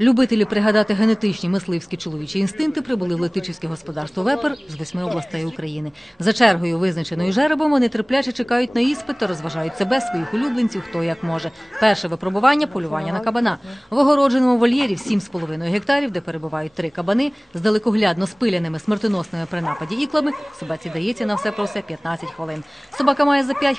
Любителі пригадати генетичні мисливські чоловічі інстинкти прибули в Летичівське господарство Вепер з восьми областей України. За чергою, визначеною жеребом, вони терпляче чекають на іспит та розважають себе, своїх улюбленців, хто як може. Перше випробування полювання на кабана. В огородженому вольєрі в 7,5 гектарів, де перебувають три кабани, з далекоглядно спиляними смертоносними при нападі іклами, собаці дається на все про все 15 хвилин. Собака має за 5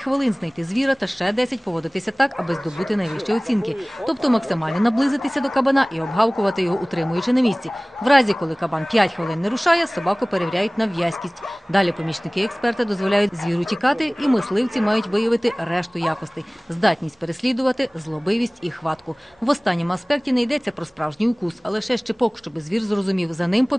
хвилин знайти звіра та ще 10 поводитися так, аби здобути найвищі оцінки, тобто максимально наблизитися до кабана і обгавкувати його, утримуючи на місці. В разі, коли кабан 5 хвилин не рушає, собаку перевіряють на в'язкість. Далі помічники експерта дозволяють звіру тікати, і мисливці мають виявити решту якостей: здатність переслідувати, злобивість і хватку. В останньому аспекті не йдеться про справжній укус, а лише щепок, щоб звір зрозумів, за ним по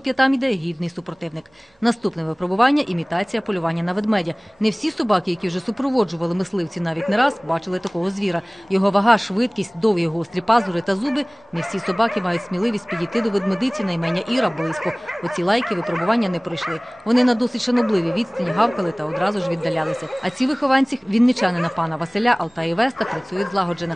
п'ятам іде гідний супротивник. Наступне випробування імітація полювання на ведмедя. Не всі собаки, які вже супроводжували мисливці навіть не раз, бачили такого звіра. Його вага, швидкість, довгі гострі пазури та зуби. Не всі собаки мають сміливість підійти до ведмедиці на імення Іра близько. Оці лайки випробування не пройшли. Вони на досить шанобливій відстані гавкали та одразу ж віддалялися. А ці вихованці вінничанина пана Василя Алта і Веста працюють злагоджено.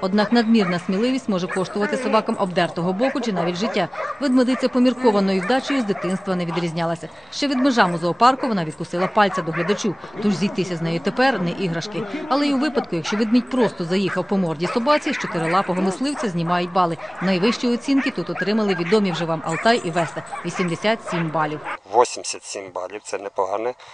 Однак надмірна сміливість може коштувати собакам обдертого боку чи навіть життя. Ведмедиця поміркованою вдачею з дитинства не відрізнялася. Ще від межам у зоопарку вона відкусила пальця до глядачу. Тож зійтися з нею тепер не іграшки. Але й у випадку, якщо ведмідь просто заїхав по морді собаці, чотирилапого мисливця знімають бали. Найвищі оцінки тут отримали відомі вже вам Алтай і Веста 87 балів. 87 балів це непогане.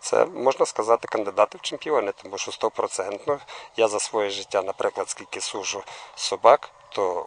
Це можна сказати кандидати в чемпіони, тому що стопроцентно я за своє життя, наприклад, скільки сужу собак, то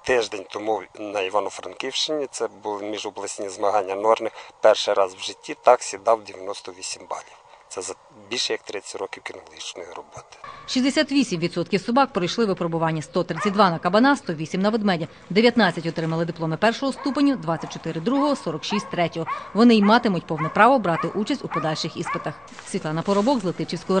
тиждень тому на Івано-Франківщині це були міжобласні змагання Норних. Перший раз в житті так сідав 98 балів. Це за більше як 30 років кінологічної роботи. 68% собак пройшли випробування 132 на кабана, 108 на ведмедя. 19 отримали дипломи першого ступеню, 24 другого, 46 третього. Вони й матимуть повне право брати участь у подальших іспитах. Світлана Поробок з Летичівського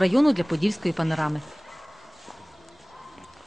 району для Подільської панорами.